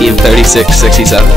Team 3667.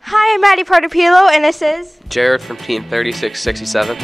Hi, I'm Maddie Partapilo, and this is. Jared from Team 3667.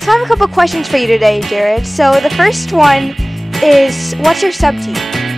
So I have a couple questions for you today, Jared. So the first one is, what's your sub team?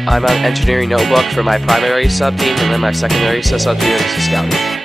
I'm on Engineering Notebook for my primary sub team, and then my secondary sub team is Scouting.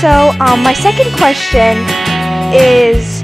So um, my second question is,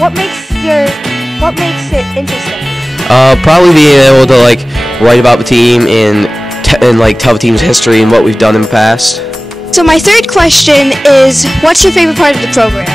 what makes your, what makes it interesting? Uh, probably being able to like write about the team and t- and like tell the team's history and what we've done in the past. So my third question is, what's your favorite part of the program?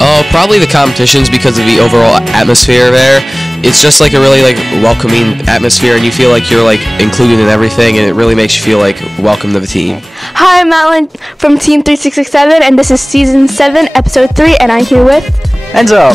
Uh, probably the competitions because of the overall atmosphere there. It's just like a really like welcoming atmosphere, and you feel like you're like included in everything, and it really makes you feel like welcome to the team. Hi, I'm Madeline from Team 3667, and this is Season 7, Episode 3, and I'm here with... Enzo,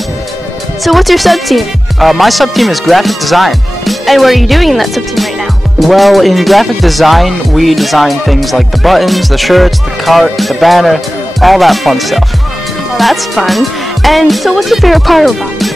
So what's your sub team? uh, my sub team is graphic design. And what are you doing in that sub team right now? Well, in graphic design, we design things like the buttons, the shirts, the cart, the banner, all that fun stuff. Well, that's fun. And so what's your favorite part about it?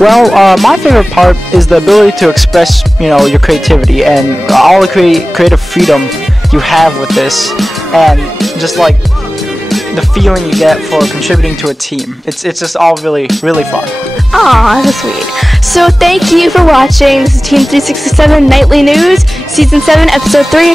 Well, uh, my favorite part is the ability to express, you know, your creativity and all the crea- creative freedom you have with this, and just like the feeling you get for contributing to a team. It's it's just all really really fun. Aw, that's sweet. So thank you for watching. This is Team 367 Knightly News, Season 7, Episode 3.